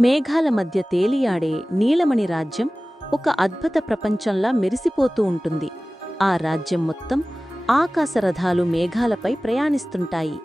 మేఘాల మధ్య తేలియాడే నీలమణి రాజ్యం ఒక అద్భుత ప్రపంచంలా మెరిసిపోతూ ఉంటుంది. ఆ రాజ్యం మొత్తం ఆకాశరథాలు మేఘాలపై ప్రయాణిస్తుంటాయి.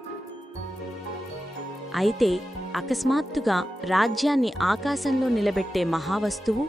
అయితే అకస్మాత్తుగా రాజ్యాన్ని ఆకాశంలో నిలబెట్టే మహావస్తువు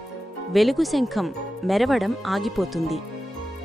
వెలుగుశంఖం మెరవడం ఆగిపోతుంది.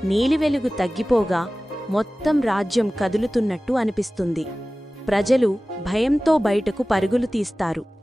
నీలి వెలుగు తగ్గిపోగా మొత్తం రాజ్యం కదులుతున్నట్టు అనిపిస్తుంది. ప్రజలు భయంతో బయటకు పరుగులు తీస్తారు.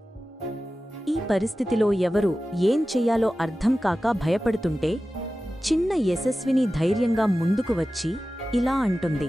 పరిస్థితిలో ఎవరు ఏం చెయ్యాలో అర్థం కాక భయపడుతుంటే చిన్న యశస్విని ధైర్యంగా ముందుకు వచ్చి ఇలా అంటుంది.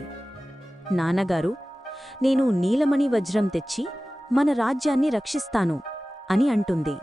నాన్నగారు నేను నీలమణి వజ్రం తెచ్చి మన రాజ్యాన్ని రక్షిస్తాను అని అంటుంది.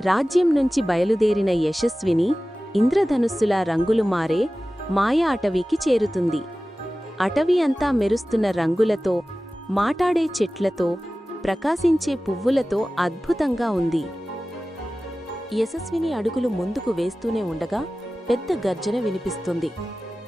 రాజ్యం నుంచి బయలుదేరిన యశస్విని ఇంద్రధనుస్సులా రంగులు మారే మాయా అటవీకి చేరుతుంది. అటవీ అంతా మెరుస్తున్న రంగులతో మాటాడే చెట్లతో ప్రకాశించే పువ్వులతో అద్భుతంగా ఉంది. యశస్విని అడుగులు ముందుకు వేస్తూనే ఉండగా పెద్ద గర్జన వినిపిస్తుంది.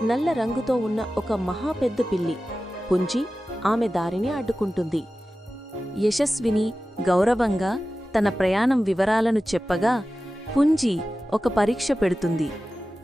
నల్ల రంగుతో ఉన్న ఒక మహా పెద్ద పిల్లి పుంజి ఆమె దారిని అడ్డుకుంటుంది. యశస్విని గౌరవంగా తన ప్రయాణం వివరాలను చెప్పగా పుంజి ఒక పరీక్ష పెడుతుంది.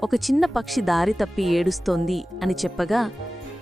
ఒక చిన్న పక్షి దారి తప్పి ఏడుస్తోంది అని చెప్పగా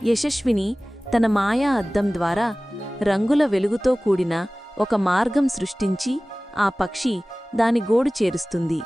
యశస్విని తన మాయా అద్దం ద్వారా రంగుల వెలుగుతో కూడిన ఒక మార్గం సృష్టించి ఆ పక్షి దాని గోడు చేరుస్తుంది.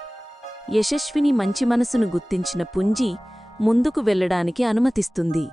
యశస్విని మంచి మనసును గుర్తించిన పుంజి ముందుకు వెళ్ళడానికి అనుమతిస్తుంది.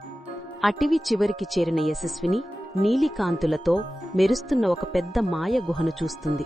అటవీ చివరికి చేరిన యశస్విని నీలికాంతులతో మెరుస్తున్న ఒక పెద్ద మాయ గుహను చూస్తుంది.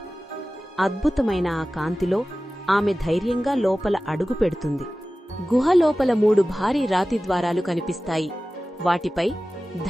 అద్భుతమైన ఆ కాంతిలో ఆమె ధైర్యంగా లోపల అడుగు పెడుతుంది. గుహ లోపల మూడు భారీ రాతి ద్వారాలు కనిపిస్తాయి. వాటిపై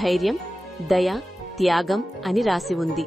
ధైర్యం దయ త్యాగం అని రాసి ఉంది.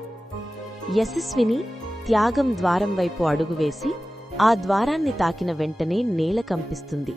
యశస్విని త్యాగం ద్వారం వైపు అడుగువేసి ఆ ద్వారాన్ని తాకిన వెంటనే నేల కంపిస్తుంది.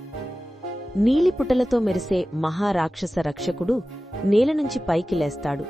నీలిపుటలతో మెరిసే మహారాక్షస రక్షకుడు నేల నుంచి పైకి లేస్తాడు.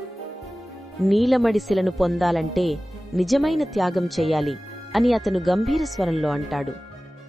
నీలమడిశిలను పొందాలంటే నిజమైన త్యాగం చెయ్యాలి అని అతను గంభీర స్వరంలో అంటాడు.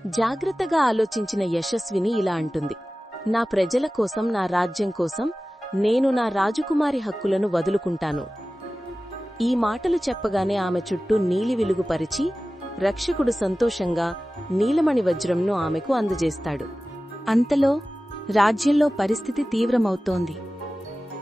జాగ్రత్తగా ఆలోచించిన యశస్విని ఇలా అంటుంది. నా ప్రజల కోసం నా రాజ్యం కోసం నేను నా రాజకుమారి హక్కులను వదులుకుంటాను. ఈ మాటలు చెప్పగానే ఆమె చుట్టూ నీలి వెలుగుపరిచి రక్షకుడు సంతోషంగా నీలమణి వజ్రంను ఆమెకు అందజేస్తాడు. అంతలో రాజ్యంలో పరిస్థితి తీవ్రమవుతోంది.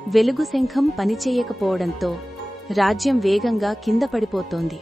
వెలుగు శంఖం పనిచేయకపోవడంతో రాజ్యం వేగంగా కింద పడిపోతోంది.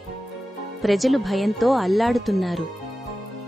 ప్రజలు భయంతో అల్లాడుతున్నారు.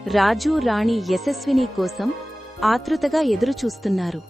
రాజు రాణి యశస్విని కోసం ఆతృతగా ఎదురుచూస్తున్నారు.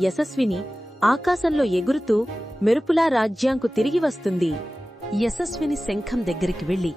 యశస్విని ఆకాశంలో ఎగురుతూ మెరుపులా రాజ్యాంకు తిరిగి వస్తుంది. యశస్విని శంఖం దగ్గరికి వెళ్ళి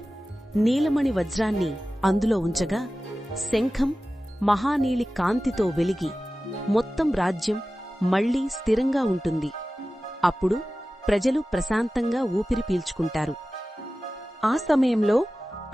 నీలమణి వజ్రాన్ని అందులో ఉంచగా శంఖం మహానీలి కాంతితో వెలిగి మొత్తం రాజ్యం మళ్ళీ స్థిరంగా ఉంటుంది. అప్పుడు ప్రజలు ప్రశాంతంగా ఊపిరి పీల్చుకుంటారు. ఆ సమయంలో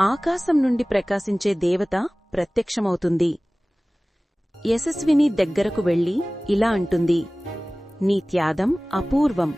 ఆకాశం నుండి ప్రకాశించే దేవత ప్రత్యక్షమవుతుంది. యశస్విని దగ్గరకు వెళ్ళి ఇలా అంటుంది. నీ త్యాగం అపూర్వం.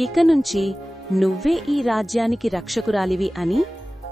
ఇక నుంచి నువ్వే ఈ రాజ్యానికి రక్షకురాలివి అని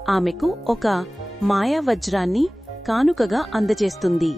ఆమెకు ఒక మాయావజ్రాన్ని కానుకగా అందజేస్తుంది.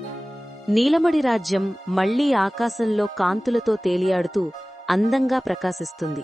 నీలమడి రాజ్యం మళ్ళీ ఆకాశంలో కాంతులతో తేలియాడుతూ అందంగా ప్రకాశిస్తుంది.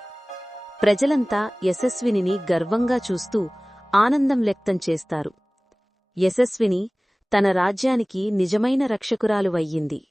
ప్రజలంతా యశస్వినిని గర్వంగా చూస్తూ ఆనందం వ్యక్తం చేస్తారు. యశస్విని తన రాజ్యానికి నిజమైన రక్షకురాలు అయ్యింది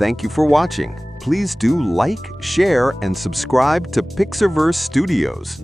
Thank you for. Please do like, share, and subscribe to Pixarverse Studios.